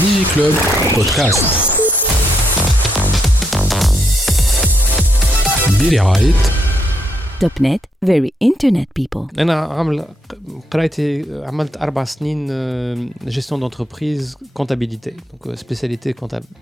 ديجي كلوب بودكاست برعاية توب نت very internet people انا عامل قرايتي عملت اربع سنين جيستيون دونتربريز كونتابيليتي دونك سبيسياليتي كونتable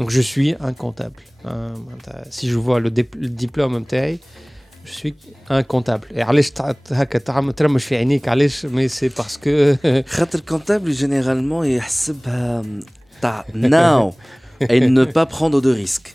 donc je suis un comptable Un- si je vois le, dip- le diplôme نتاعي je suis un comptable et علاش تع- هكا تعمل ترمش في عينيك علاش mais c'est parce que خاطر كونتابل جينيرالمون يحسبها تاع ناو et ne pas prendre de risques.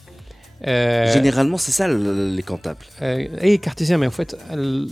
euh, Généralement, c'est ça le- les comptables. آه، اي كارتيزيان مي فيت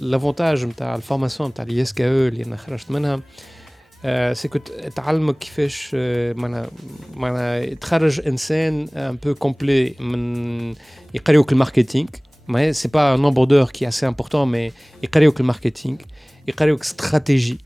لافونتاج نتاع الفورماسيون نتاع الاي اس كي او اللي انا خرجت منها آه، سي كو تعلمك كيفاش آه، معناها معناها تخرج انسان ان بو كومبلي من يقريوك الماركتينغ ما سي با ان امبوردور كي اسي امبورتون مي يقريوك الماركتينغ يقريوك استراتيجي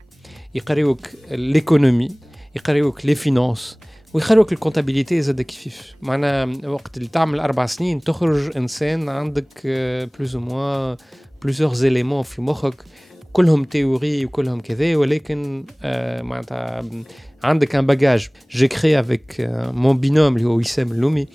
يقريوك ليكونومي يقريوك لي فينانس ويخلوك الكونتابيليتي زاد كيفيف معناها وقت اللي تعمل اربع سنين تخرج انسان عندك بلوز او موان بلوزيغ زيليمون في مخك كلهم تيوري وكلهم كذا ولكن آه، معناتها عندك ان باجاج جي كري افيك مون بينوم اللي هو وسام اللومي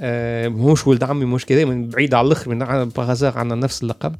آه، ماهوش ولد عمي مش كذا من بعيد على الآخر من باغازار عندنا نفس اللقب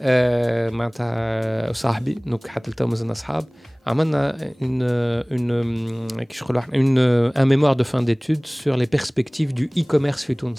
آه، معناتها صاحبي دونك حتى التو مازلنا اصحاب عملنا une, une, كيش نقولوا إحنا une, un mémoire de fin d'études sur les perspectives du e-commerce في تونس.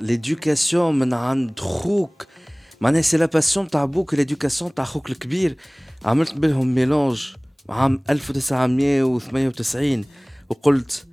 l'éducation من عند خوك معناها سي لا باسيون تاع بوك l'éducation تاع خوك الكبير عملت بينهم ميلونج عام 1998 وقلت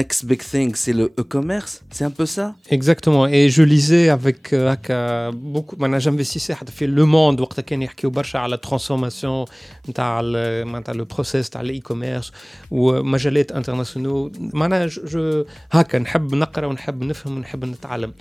next big thing c'est le e-commerce c'est un peu ça Exactement. Et je lisais avec euh, هكا beaucoup معناها j'investissais حتى في لو موند وقتها كان يحكيو برشا على الترانسفورماسيون نتاع ال- معناتها لو بروسيس تاع الاي كوميرس ومجالات انترناسيونال معناها جو- جو هكا نحب نقرا ونحب نفهم ونحب نتعلم.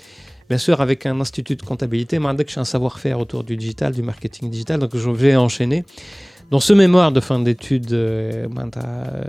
Bien sûr, avec un institut de comptabilité, ما عندكش un savoir-faire autour du digital, du marketing digital, donc je vais enchaîner. Dans ce mémoire de fin d'études, euh, معناتها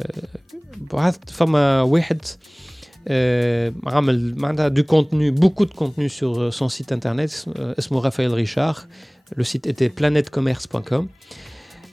بعثت فما واحد آه، عمل معناتها du contenu, beaucoup de contenu sur euh, son site internet, euh, اسمه رافائيل ريشار. Le site était planetcommerce.com.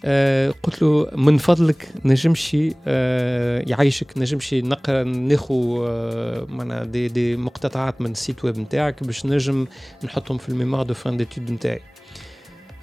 آه، قلت له من فضلك نجمشي آه، يعيشك نجمشي نقرا ناخو آه، معناها دي دي مقتطعات من السيت ويب نتاعك باش نجم نحطهم في الميموار دو فان ديتود نتاعي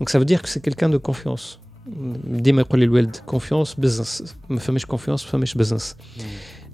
Donc ça veut dire que c'est quelqu'un de confiance. ديما يقول لي الوالد confiance business ما فماش confiance ما فماش business.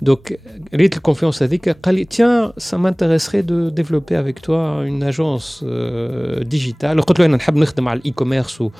Donc ريت الكونفيونس هذيك قال لي tiens ça m'intéresserait de développer avec toi une agence euh, digitale قلت له انا نحب نخدم على الاي كوميرس و,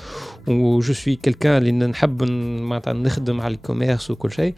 و je suis quelqu'un اللي نحب ن- معناتها نخدم على الكوميرس وكل شيء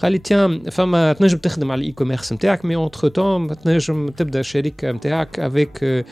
قال لي تيان فما تنجم تخدم على الاي كوميرس نتاعك مي اونتر تون تنجم تبدا الشركه نتاعك افيك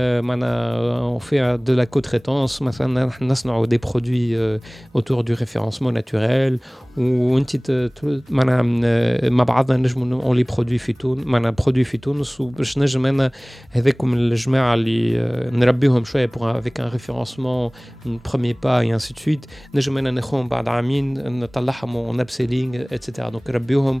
معناها on fait de la co-traitance مثلا نحن نصنعوا دي برودوي autour du référencement naturel وانت ت- ت- معناها آه، مع بعضنا نجموا اون لي برودوي في تونس معناها برودوي في تونس وباش نجم انا هذاكم الجماعه اللي آه، نربيهم شويه بور افيك ان ريفيرونسمون بروميي با اي انسي سويت نجم انا ناخذهم بعد عامين نطلعهم اون ابسيلينغ اتسيتيرا دونك نربيهم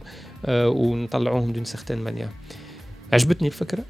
آه، ونطلعوهم دون سيغتان مانيير عجبتني الفكرة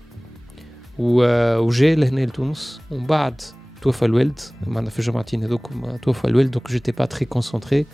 وجا لهنا لتونس ومن بعد توفى الوالد. معنا في الجمعتين هذوك توفى الوالد دونك جيتي با تري كونسونتري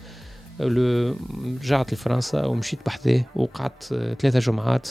رجعت لفرنسا ومشيت بحذاه وقعدت آه، ثلاثة جمعات.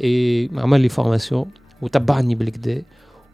اي عمل لي فورماسيون وتبعني بالكدا.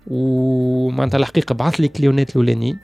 ومعناتها الحقيقة بعث لي كليونات الأولانيين.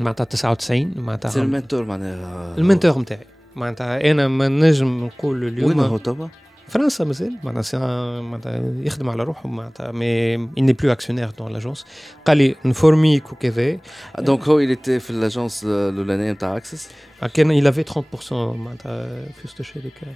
معناتها 99 معناتها سي المنتور معناها. المنتور نتاعي معناتها انا ما نجم نقول وين اليوم هو توا؟ فرنسا مازال معناها سي معناتها يخدم على روحه معناتها مي il n'est plus actionnaire dans l'agence قال لي نفورميك وكذا دونك هو il était في الاجونس الاولانيه نتاع اكسس كان il avait 30% معناتها في وسط الشركه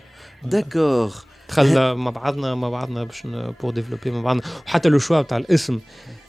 داكور دخلنا مع بعضنا مع بعضنا باش بور ديفلوبي مع بعضنا وحتى لو شوا تاع الاسم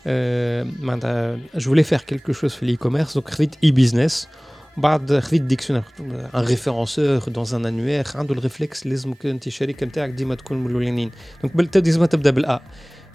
آه، معناتها جو فولي فير كيلكو شوز في الاي كوميرس دونك خذيت اي بيزنس بعد خذيت ديكسيونير ان ريفيرونسور دون ان انوير عنده الريفلكس لازم انت الشركه نتاعك ديما تكون من الاولانيين دونك لازم تبدا بالا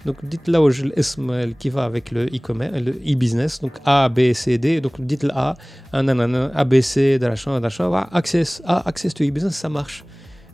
دونك بديت نلوج الاسم اللي كيفا افيك لو اي كومير لو اي بيزنس دونك ا بي سي دي دونك بديت الا انا ا بي سي داشان داشان اكسس ا اكسس تو اي بيزنس سا مارش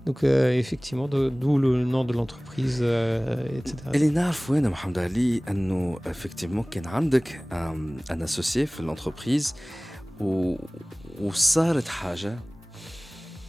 Donc euh, effectivement, d'où le nom de l'entreprise, euh, etc. اللي نعرف وين محمد علي انه افكتيفمون كان عندك ان اسوسيي في الانتربريز و... وصارت حاجة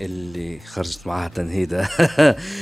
اللي خرجت معاها تنهيدة.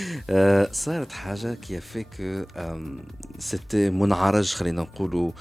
صارت حاجة كي فيك سيتي منعرج خلينا نقولوا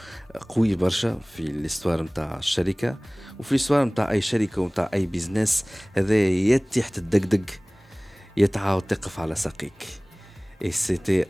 قوي برشا في الإستوار نتاع الشركة. وفي الإستوار نتاع أي شركة ونتاع أي بيزنس هذا يا تحت الدقدق يتعاود تقف على ساقيك. اي سيتي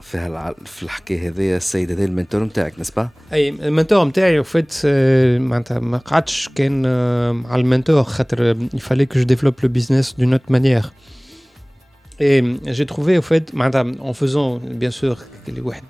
في هالع... في الحكايه هذايا السيد هذا المنتور نتاعك نسبا اي المنتور نتاعي وفات معناتها ما قعدتش كان على المنتور خاطر يفالي كو جو ديفلوب لو بيزنس دون اوت مانيير اي جي تروفي au fait معناتها en faisant bien sûr اللي واحد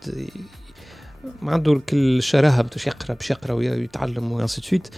ما عنده كل شراهه باش يقرا باش يقرا ويتعلم وانسي سويت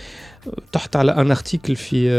تحت على ان ارتيكل في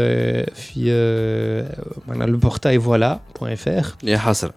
في معناها لو بورتاي فوالا بوان اف ار يا حسره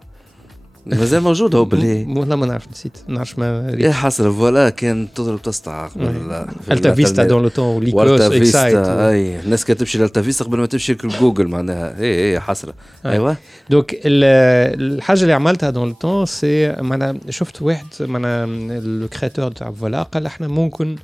مازال موجود هو باللي والله ما نعرف نسيت ما نعرفش ما يا حسره فوالا كان تضرب تسطع قبل ألتا فيستا دون لو تون ليكوس إكسايت. أي الناس كانت تمشي لألتا فيستا قبل ما تمشي لجوجل معناها. اي أي. حسره أيوه دونك الحاجة اللي عملتها دون لو تون سي معناها شفت واحد معناها لو كرياتور تاع فوالا قال إحنا ممكن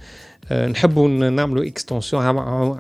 نحبوا نعملوا اكستنسيون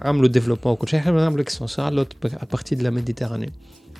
عملوا ديفلوبمون وكل شيء نعملوا اكستنسيون على بارتي دو لا ميديتيراني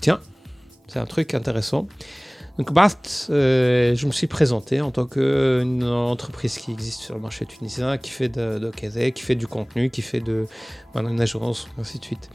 تيان سي ان تروك انتريسون Donc Bast, euh, je me suis présenté en tant qu'une entreprise qui existe sur le marché tunisien, qui fait de, de KZ, qui fait du contenu, qui fait de voilà, une agence, ainsi de suite.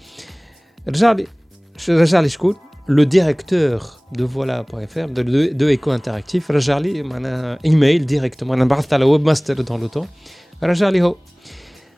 Rajali Shkout, le directeur de voilà.fr, de, de, de Eco Interactif, Rajali m'a un email directement, on a la webmaster dans le temps. Rajali ho.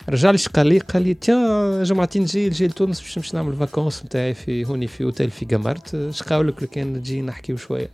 رجع لي قال لي قال لي تيان جمعتي نجي نجي لتونس باش نمشي نعمل فاكونس نتاعي في هوني في اوتيل في قمرت شقاولك لو كان نجي نحكيو شويه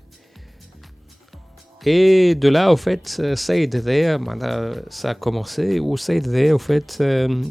Et de là, au fait, Saïd هذايا معناها ça a commencé وسيد هذايا au fait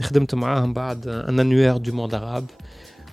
خدمت معاهم بعد un annuaire du monde arabe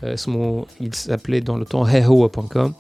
اسمه il s'appelait dans le temps hehoa.com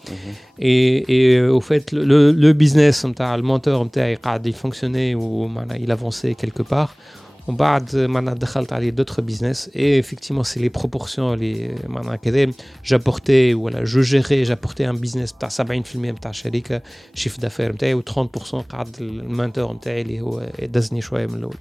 et, et au fait le, le business نتاع المونتور نتاعي قاعد يفونكسيوني ومعناها il avançait quelque part ومن بعد معناها دخلت عليه دوتر بيزنس اي افكتيمون سي لي بروبورسيون اللي معناها كذا جابورتي ولا جو جيري جابورتي ان بيزنس بتاع 70% بتاع الشركه شيف دافير نتاعي و30% قعد المانتور نتاعي اللي هو دزني شويه من الاول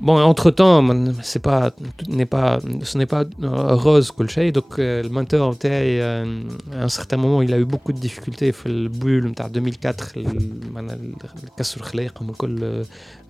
Bon, entre-temps, c'est pas, n'est pas, ce n'est pas euh, rose Kulshay, donc euh, le mentor, euh, à un certain moment, il a eu beaucoup de difficultés, Il fait le bulle, 2004, euh,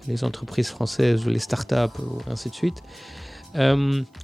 les entreprises françaises ou les startups, ainsi de suite.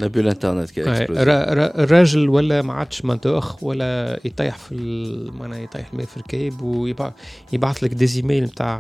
بول إنترنت كي الراجل ولا ما عادش منطوخ ولا يطيح في معناها يطيح الماء في الكيب ويبعث لك دي ايميل نتاع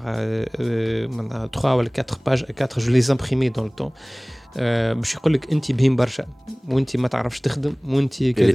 معناها 3 ولا 4 باج 4 جو لي امبريمي دون لو باش يقول لك انت بهيم برشا وانت ما تعرفش تخدم وانت كذا.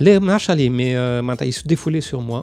لا ما نعرفش عليه مي معناتها يسو ديفولي سور موا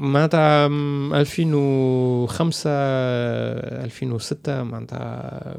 معناتها 2005 2006 معناتها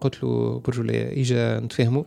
قلت له برجولي إجا نتفاهموا.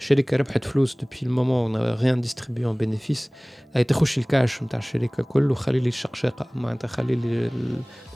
الشركة ربحت فلوس دوبي المومون اون ريان ديستريبيو ان بينيفيس هي تخش الكاش نتاع الشركة كل وخلي لي الشقشاقه معناتها خلي لي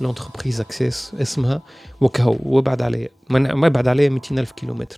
لونتربريز اكسس اسمها. وكهو وابعد عليا ما ابعد عليا 200 ألف كيلومتر.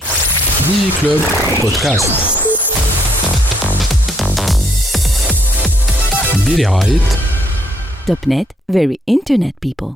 دي كلوب بودكاست برعايه Stopnet, very internet people.